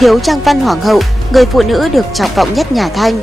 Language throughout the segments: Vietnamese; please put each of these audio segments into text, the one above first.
Hiếu Trang Văn Hoàng hậu, người phụ nữ được trọng vọng nhất nhà Thanh.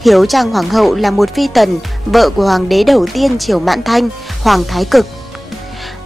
Hiếu Trang Hoàng hậu là một phi tần, vợ của hoàng đế đầu tiên triều Mãn Thanh, Hoàng Thái Cực.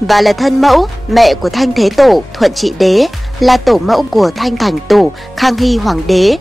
Và là thân mẫu, mẹ của Thanh Thế Tổ, Thuận Trị Đế, là tổ mẫu của Thanh Thành Tổ, Khang Hy Hoàng Đế.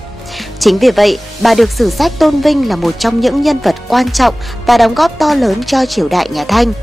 Chính vì vậy, bà được sử sách tôn vinh là một trong những nhân vật quan trọng và đóng góp to lớn cho triều đại nhà Thanh.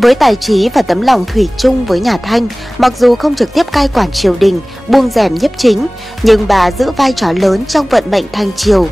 Với tài trí và tấm lòng thủy chung với nhà Thanh, mặc dù không trực tiếp cai quản triều đình, buông rèm nhiếp chính, nhưng bà giữ vai trò lớn trong vận mệnh Thanh Triều.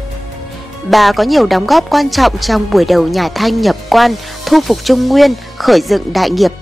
Bà có nhiều đóng góp quan trọng trong buổi đầu nhà Thanh nhập quan, thu phục Trung Nguyên, khởi dựng đại nghiệp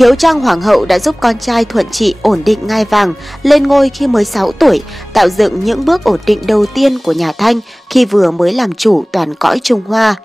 Hiếu Trang Hoàng hậu đã giúp con trai Thuận Trị ổn định ngai vàng, lên ngôi khi mới 6 tuổi, tạo dựng những bước ổn định đầu tiên của nhà Thanh khi vừa mới làm chủ toàn cõi Trung Hoa.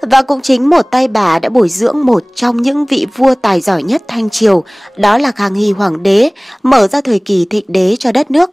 Và cũng chính một tay bà đã bồi dưỡng một trong những vị vua tài giỏi nhất Thanh Triều, đó là Khang Hy Hoàng đế, mở ra thời kỳ thịnh đế cho đất nước.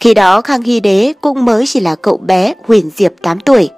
Khi đó Khang Hy đế cũng mới chỉ là cậu bé Huyền Diệp 8 tuổi.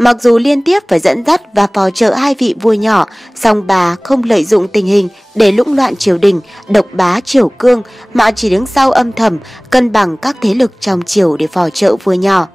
Mặc dù liên tiếp phải dẫn dắt và phò trợ hai vị vua nhỏ, song bà không lợi dụng tình hình để lũng loạn triều đình, độc bá triều cương mà chỉ đứng sau âm thầm cân bằng các thế lực trong triều để phò trợ vua nhỏ.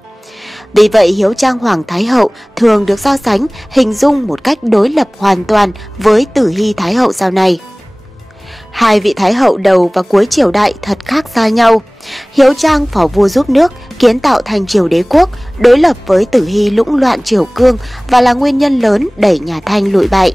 Vì vậy Hiếu Trang Hoàng Thái Hậu thường được so sánh hình dung một cách đối lập hoàn toàn với Tử Hy Thái Hậu sau này. Hai vị Thái Hậu đầu và cuối triều đại thật khác xa nhau. Hiếu Trang phò vua giúp nước, kiến tạo thành triều đế quốc, đối lập với Tử Hy lũng loạn triều cương và là nguyên nhân lớn đẩy nhà Thanh lụi bại.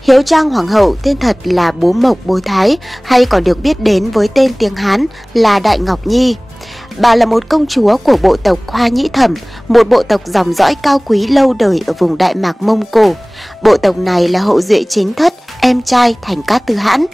Hiếu Trang Hoàng hậu tên thật là Bố Mộc Bố Thái hay còn được biết đến với tên tiếng Hán là Đại Ngọc Nhi. Bà là một công chúa của bộ tộc Hoa Nhĩ Thẩm, một bộ tộc dòng dõi cao quý lâu đời ở vùng Đại Mạc Mông Cổ. Bộ tộc này là hậu duệ chính thất, em trai Thành Cát Tư Hãn.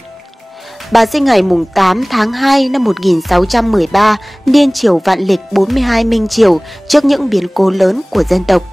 Bà sinh ngày mùng 8 tháng 2 năm 1613, niên triều vạn lịch 42 Minh Triều trước những biến cố lớn của dân tộc.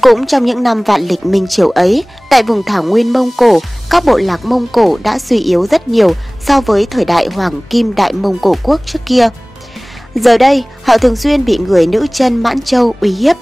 Cũng trong những năm vạn lịch Minh Triều ấy, tại vùng thảo nguyên Mông Cổ, các bộ lạc Mông Cổ đã suy yếu rất nhiều so với thời đại Hoàng Kim Đại Mông Cổ Quốc trước kia. Giờ đây, họ thường xuyên bị người nữ chân Mãn Châu uy hiếp.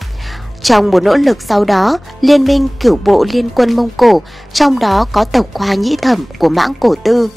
Trong một nỗ lực sau đó, liên minh cửu bộ liên quân Mông Cổ, trong đó có tộc Hoa Nhĩ Thẩm của Mãng Cổ Tư.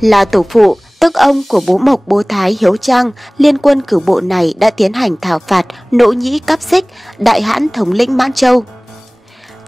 Là tổ phụ, tức ông của bố Mộc Bố Thái Hiếu Trang, liên quân cửu bộ này đã tiến hành thảo phạt nỗ nhĩ cắp xích, đại hãn thống lĩnh Mãn Châu.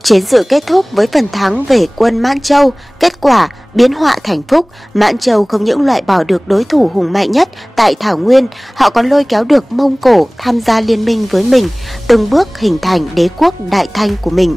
Chiến sự kết thúc với phần thắng về quân Mãn Châu, kết quả biến họa thành phúc, Mãn Châu không những loại bỏ được đối thủ hùng mạnh nhất tại Thảo Nguyên, họ còn lôi kéo được Mông Cổ tham gia liên minh với mình, từng bước hình thành đế quốc đại thanh của mình.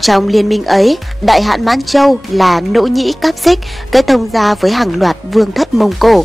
Trong liên minh ấy, Đại hạn Mãn Châu là nỗ nhĩ cáp xích kết thông ra với hàng loạt vương thất Mông Cổ.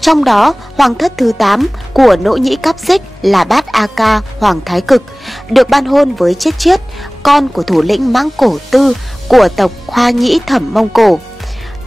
Trong đó, hoàng thất thứ 8 của nỗ nhĩ cáp xích là Bát A Ca Hoàng Thái Cực, được ban hôn với Chiết Chiết, con của thủ lĩnh Mãng Cổ Tư của tộc Hoa Nhĩ Thẩm Mông Cổ.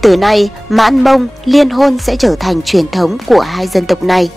Từ nay, Mãn Mông liên hôn sẽ trở thành truyền thống của hai dân tộc này.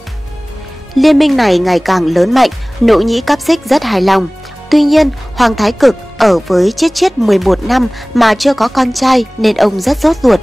Liên minh này ngày càng lớn mạnh, nỗ nhĩ cáp xích rất hài lòng. Tuy nhiên, Hoàng Thái Cực ở với chết chết 11 năm mà chưa có con trai nên ông rất rốt ruột.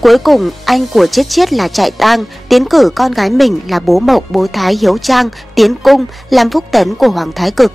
Cuối cùng, anh của chết chết là chạy tang, tiến cử con gái mình là bố mộc bố Thái Hiếu Trang tiến cung làm phúc tấn của Hoàng Thái Cực.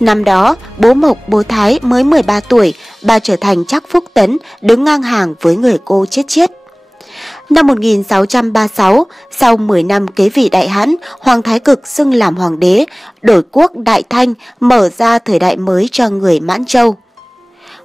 Năm đó, bố mộc bố Thái mới 13 tuổi, bà trở thành chắc phúc tấn, đứng ngang hàng với người cô chết chết. Năm 1636, sau 10 năm kế vị Đại Hãn, Hoàng Thái Cực xưng làm hoàng đế, đổi quốc Đại Thanh, mở ra thời đại mới cho người Mãn Châu.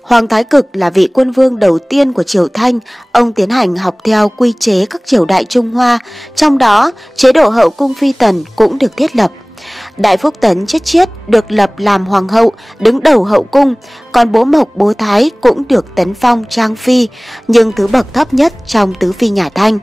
Hoàng Thái Cực là vị quân vương đầu tiên của triều Thanh, ông tiến hành học theo quy chế các triều đại Trung Hoa, trong đó chế độ hậu cung phi tần cũng được thiết lập. Đại Phúc Tấn chết chiết được lập làm hoàng hậu, đứng đầu hậu cung, còn bố Mộc bố Thái cũng được tấn phong trang phi, nhưng thứ bậc thấp nhất trong tứ phi nhà Thanh.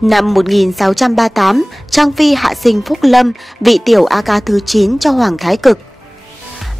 Năm 1638, Trang Phi hạ sinh Phúc Lâm, vị tiểu A ca thứ 9 cho Hoàng Thái Cực.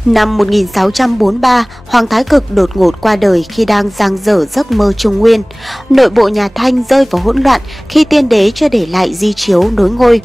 Năm 1643, Hoàng Thái Cực đột ngột qua đời khi đang giang dở giấc mơ Trung Nguyên. Nội bộ nhà Thanh rơi vào hỗn loạn khi tiên đế chưa để lại di chiếu nối ngôi.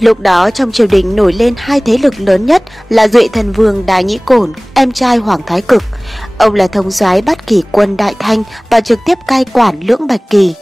Lúc đó trong triều đình nổi lên hai thế lực lớn nhất là Duệ Thần Vương đại Nhĩ Cổn, em trai Hoàng Thái Cực. Ông là thống soái bắt kỳ quân Đại Thanh và trực tiếp cai quản lưỡng Bạch Kỳ.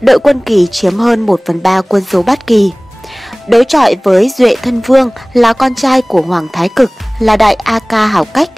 Đội quân Kỳ chiếm hơn 1 phần 3 quân số Bát Kỳ. Đối chọi với Duệ Thân Vương là con trai của Hoàng Thái Cực là Đại A Ca Hảo Cách,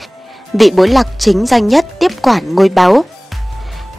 vị bối lạc chính danh nhất tiếp quản ngôi báu.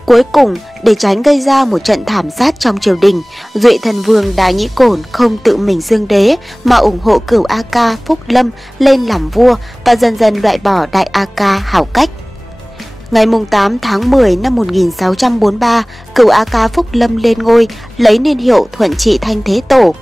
Cuối cùng, để tránh gây ra một trận thảm sát trong triều đình, Duệ Thần Vương Đá Nhĩ Cổn không tự mình dương đế mà ủng hộ cửu A Ca Phúc Lâm lên làm vua và dần dần loại bỏ Đại A Ca Hảo Cách. Ngày 8 tháng 10 năm 1643, cửu A Ca Phúc Lâm lên ngôi, lấy niên hiệu Thuận Trị Thanh Thế Tổ.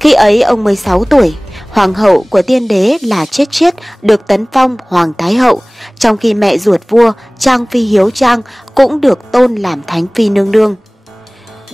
Khi ấy ông 16 tuổi, hoàng hậu của tiên đế là Chết Chết được tấn phong Hoàng Thái Hậu, trong khi mẹ ruột vua Trang Phi Hiếu Trang cũng được tôn làm Thánh Phi Nương Nương.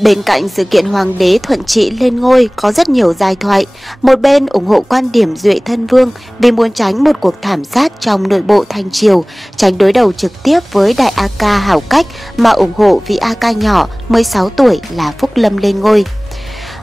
Bên cạnh sự kiện hoàng đế thuận trị lên ngôi có rất nhiều giai thoại. Một bên ủng hộ quan điểm Duệ Thân Vương vì muốn tránh một cuộc thảm sát trong nội bộ Thanh Triều, tránh đối đầu trực tiếp với Đại A Ca Hảo Cách mà ủng hộ vị A Ca nhỏ 16 tuổi là Phúc Lâm lên ngôi.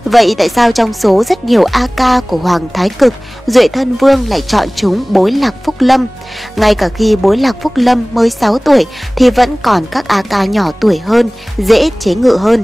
Vậy tại sao trong số rất nhiều A ca của Hoàng Thái Cực, Duệ Thân Vương lại chọn chúng bối lạc Phúc Lâm? Ngay cả khi bối lạc Phúc Lâm mới 6 tuổi thì vẫn còn các A ca nhỏ tuổi hơn, dễ chế ngự hơn.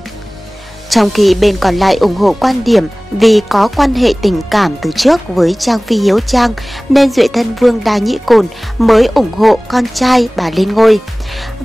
Trong khi bên còn lại ủng hộ quan điểm vì có quan hệ tình cảm từ trước với Trang Phi Hiếu Trang nên Duệ Thân Vương Đa Nhĩ Cồn mới ủng hộ con trai bà lên ngôi.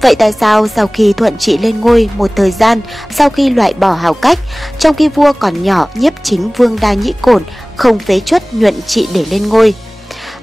Vậy tại sao sau khi thuận trị lên ngôi một thời gian sau khi loại bỏ hào cách, trong khi vua còn nhỏ nhiếp chính Vương Đa Nhĩ Cồn không phế chuất nhuận trị để lên ngôi?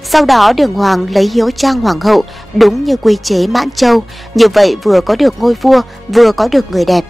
Sau đó đường hoàng lấy hiếu trang hoàng hậu đúng như quy chế mãn châu, như vậy vừa có được ngôi vua vừa có được người đẹp.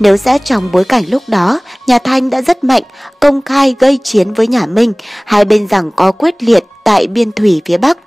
Nếu xét trong bối cảnh lúc đó, nhà Thanh đã rất mạnh, công khai gây chiến với nhà Minh, hai bên rằng có quyết liệt tại biên thủy phía Bắc.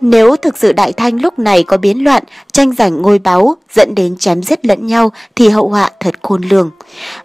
Nếu thực sự Đại Thanh lúc này có biến loạn, tranh giành ngôi báu, dẫn đến chém giết lẫn nhau thì hậu họa thật khôn lường.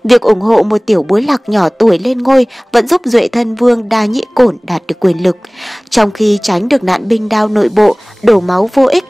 Việc ủng hộ một tiểu bối lạc nhỏ tuổi lên ngôi vẫn giúp Duệ Thân Vương Đa Nhĩ Cổn đạt được quyền lực, trong khi tránh được nạn binh đao nội bộ, đổ máu vô ích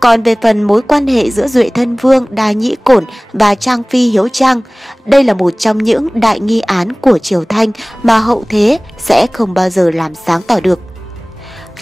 còn về phần mối quan hệ giữa Duệ Thân Vương Đa Nhĩ Cổn và Trang Phi Hiếu Trang, đây là một trong những đại nghi án của Triều Thanh mà hậu thế sẽ không bao giờ làm sáng tỏ được.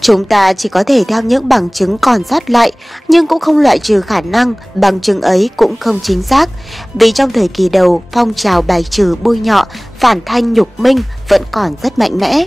Chúng ta chỉ có thể theo những bằng chứng còn sót lại, nhưng cũng không loại trừ khả năng bằng chứng ấy cũng không chính xác, vì trong thời kỳ đầu phong trào bài trừ bôi nhọ, phản thanh nhục minh vẫn còn rất mạnh mẽ.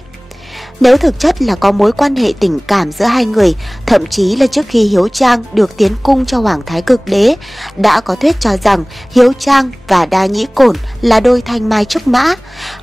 Nếu thực chất là có mối quan hệ tình cảm giữa hai người, thậm chí là trước khi Hiếu Trang được tiến cung cho Hoàng Thái Cực Đế, đã có thuyết cho rằng Hiếu Trang và Đa Nhĩ Cổn là đôi thanh mai trúc mã.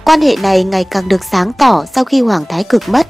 Quan hệ này ngày càng được sáng tỏ sau khi Hoàng Thái Cực mất.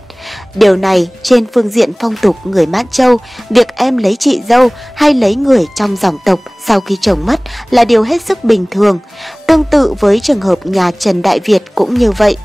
Điều này trên phương diện phong tục người Mãn Châu, việc em lấy chị dâu hay lấy người trong dòng tộc sau khi chồng mất là điều hết sức bình thường. Tương tự với trường hợp nhà Trần Đại Việt cũng như vậy.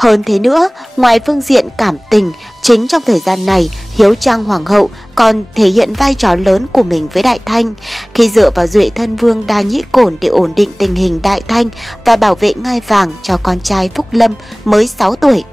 Hơn thế nữa, ngoài phương diện cảm tình, chính trong thời gian này, Hiếu Trang Hoàng hậu còn thể hiện vai trò lớn của mình với Đại Thanh, khi dựa vào duệ thân vương đa nhĩ cổn để ổn định tình hình Đại Thanh và bảo vệ ngai vàng cho con trai Phúc Lâm mới 6 tuổi.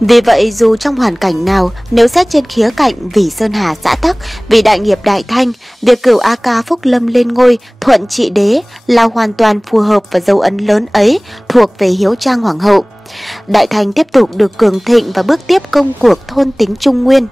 Vì vậy dù trong hoàn cảnh nào, nếu xét trên khía cạnh vì Sơn Hà xã tắc, vì đại nghiệp Đại Thanh, việc cửu A Ca Phúc Lâm lên ngôi thuận trị đế là hoàn toàn phù hợp và dấu ấn lớn ấy thuộc về hiếu trang hoàng hậu. Đại Thanh tiếp tục được cường thịnh và bước tiếp công cuộc thôn tính Trung Nguyên.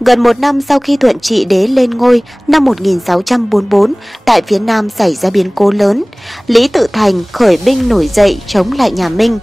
Gần một năm sau khi thuận trị đế lên ngôi năm 1644, tại phía Nam xảy ra biến cố lớn. Lý Tự Thành khởi binh nổi dậy chống lại nhà Minh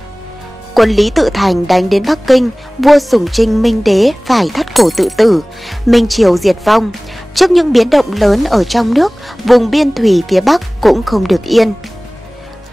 Quân Lý Tự Thành đánh đến Bắc Kinh, vua Sùng Trinh Minh Đế phải thắt cổ tự tử, Minh Triều diệt vong. Trước những biến động lớn ở trong nước, vùng biên thủy phía Bắc cũng không được yên.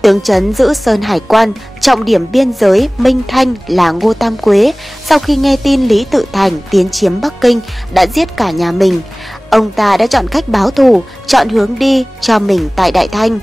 Tướng Trấn giữ Sơn Hải Quan, trọng điểm biên giới Minh Thanh là Ngô Tam Quế, sau khi nghe tin Lý Tự Thành tiến chiếm Bắc Kinh đã giết cả nhà mình. Ông ta đã chọn cách báo thù, chọn hướng đi cho mình tại Đại Thanh.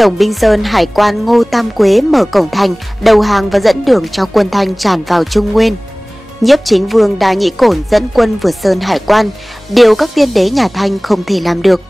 Tổng binh Sơn Hải quan Ngô Tam Quế mở cổng thành, đầu hàng và dẫn đường cho quân Thanh tràn vào Trung Nguyên. Nhiếp chính vương Đa Nhĩ Cổn dẫn quân vượt Sơn Hải quan, điều các tiên đế nhà Thanh không thể làm được.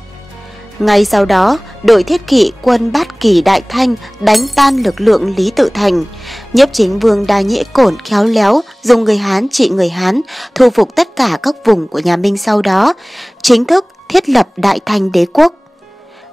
Ngay sau đó, đội thiết kỵ quân Bát Kỳ Đại Thanh đánh tan lực lượng Lý Tự Thành. Nhiếp chính vương Đa Nhĩ Cổn khéo léo dùng người Hán trị người Hán, thu phục tất cả các vùng của nhà Minh sau đó, chính thức thiết lập Đại Thanh đế quốc.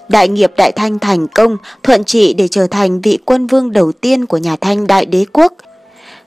Đại nghiệp Đại Thanh thành công, thuận trị để trở thành vị quân vương đầu tiên của nhà Thanh Đại Đế Quốc.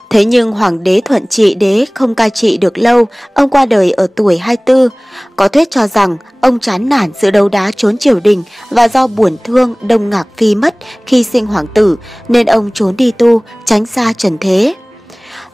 Thế nhưng Hoàng đế Thuận Trị đế không cai trị được lâu, ông qua đời ở tuổi 24. Có thuyết cho rằng ông chán nản sự đấu đá trốn triều đình và do buồn thương Đông Ngạc Phi mất khi sinh hoàng tử nên ông trốn đi tu, tránh xa trần thế.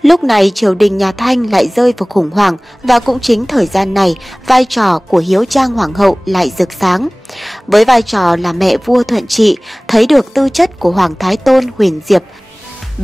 Lúc này triều đình nhà Thanh lại rơi vào khủng hoảng và cũng chính thời gian này vai trò của Hiếu Trang Hoàng hậu lại rực sáng. Với vai trò là mẹ vua thuận trị, thấy được tư chất của Hoàng Thái Tôn Huyền Diệp,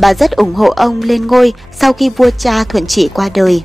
bà rất ủng hộ ông lên ngôi sau khi vua cha thuận trị qua đời.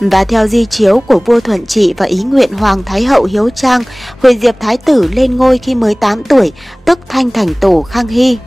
Và theo di chiếu của vua Thuận Trị và ý nguyện Hoàng Thái Hậu Hiếu Trang, Huyền Diệp Thái Tử lên ngôi khi mới 8 tuổi, tức thanh thành tổ Khang Hy.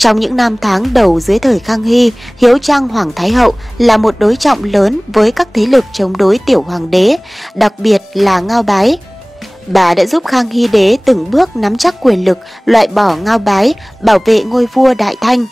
Trong những năm tháng đầu dưới thời Khang Hy, Hiếu Trang Hoàng Thái Hậu là một đối trọng lớn với các thế lực chống đối tiểu hoàng đế, đặc biệt là Ngao Bái. Bà đã giúp Khang Hy đế từng bước nắm chắc quyền lực, loại bỏ Ngao Bái, bảo vệ ngôi vua Đại Thanh.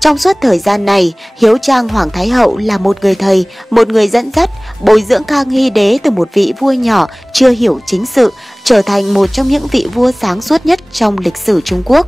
Trong suốt thời gian này, Hiếu Trang Hoàng Thái Hậu là một người thầy, một người dẫn dắt, bồi dưỡng Khang Hy đế từ một vị vua nhỏ chưa hiểu chính sự, trở thành một trong những vị vua sáng suốt nhất trong lịch sử Trung Quốc.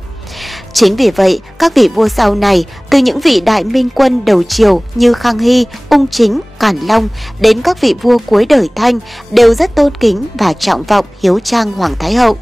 Chính vì vậy, các vị vua sau này, từ những vị đại minh quân đầu triều như Khang Hy, Ung Chính, Cản Long đến các vị vua cuối đời Thanh đều rất tôn kính và trọng vọng hiếu trang Hoàng Thái Hậu.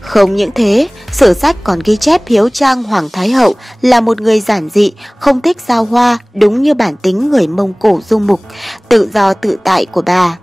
Không những thế, sử sách còn ghi chép Hiếu Trang Hoàng Thái Hậu là một người giản dị, không thích giao hoa, đúng như bản tính người Mông Cổ du mục, tự do tự tại của bà.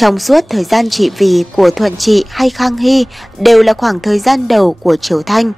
Trong suốt thời gian trị vì của Thuận Trị hay Khang Hy đều là khoảng thời gian đầu của Triều Thanh.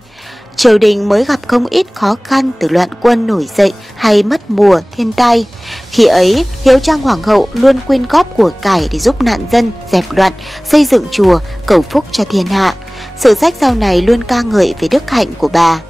Triều đình mới gặp không ít khó khăn từ loạn quân nổi dậy hay mất mùa, thiên tai. Khi ấy, Hiếu Trang Hoàng hậu luôn quyên góp của cải để giúp nạn dân dẹp loạn, xây dựng chùa, cầu phúc cho thiên hạ. Sử sách sau này luôn ca ngợi về đức hạnh của bà.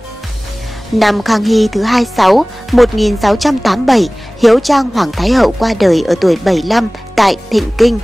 Năm Khang Hy thứ 26, 1687, Hiếu Trang Hoàng Thái Hậu qua đời ở tuổi 75 tại Thịnh Kinh.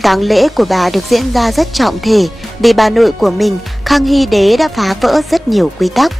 Táng lễ của bà được diễn ra rất trọng thể vì bà nội của mình, Khang Hy Đế đã phá vỡ rất nhiều quy tắc.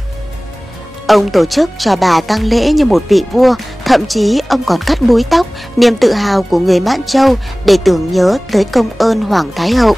Ông tổ chức cho bà tăng lễ như một vị vua, thậm chí ông còn cắt búi tóc, niềm tự hào của người Mãn Châu để tưởng nhớ tới công ơn Hoàng Thái Hậu.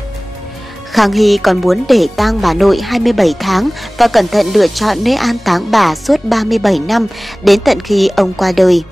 Khang Hy còn muốn để tang bà nội 27 tháng và cẩn thận lựa chọn nơi an táng bà suốt 37 năm đến tận khi ông qua đời.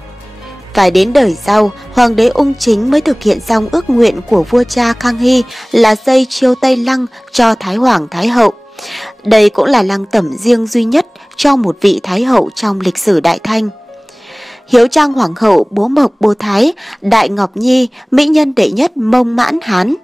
Phải đến đời sau, Hoàng đế ung chính mới thực hiện xong ước nguyện của vua cha Khang Hy là xây chiêu Tây Lăng cho Thái Hoàng Thái Hậu. Đây cũng là lăng tẩm riêng duy nhất cho một vị Thái Hậu trong lịch sử Đại Thanh. Hiếu Trang Hoàng hậu bố Mộc Bố Thái, Đại Ngọc Nhi, mỹ nhân đệ nhất Mông Mãn Hán,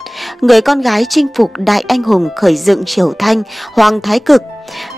người con gái chinh phục đại anh hùng khởi dựng triều Thanh, Hoàng Thái Cực,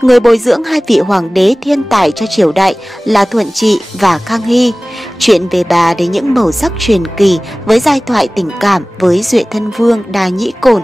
người bồi dưỡng hai vị hoàng đế thiên tài cho triều đại là Thuận Trị và Khang Hy. Chuyện về bà đến những màu sắc truyền kỳ với giai thoại tình cảm với Duệ Thân Vương Đà Nhĩ Cổn.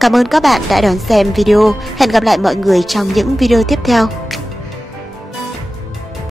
Cảm ơn các bạn đã đón xem video. Hẹn gặp lại mọi người trong những video tiếp theo.